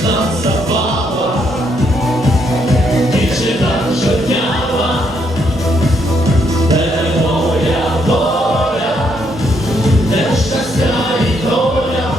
нічна забава, дівчина жоднява, де моя доля, де щастя і доля,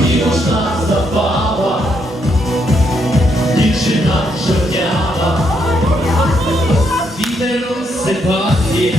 нічна забава, дівчина жоднява, вітер розсипає,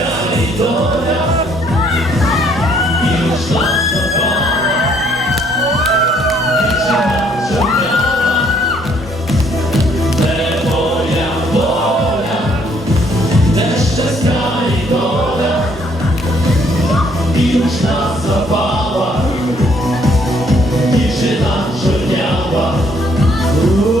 Ooh.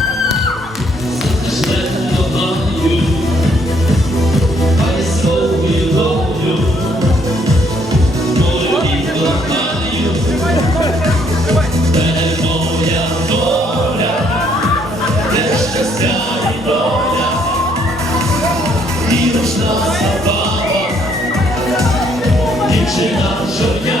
soñar.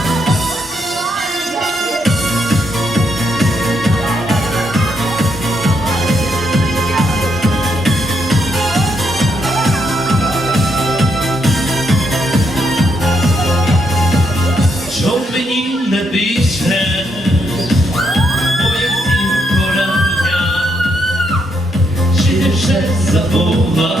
минула,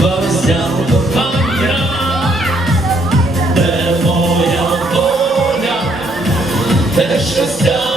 Борся кохання, де моя доля, де щастя.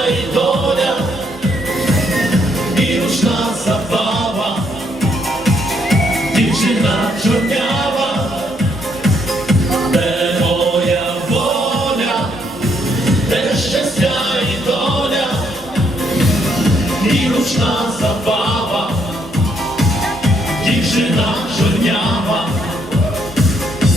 тишина щоднява,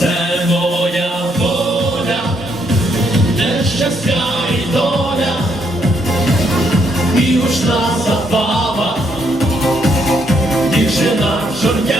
де моя воля, де щастя і доля, і гучна забава, дівчина чорня.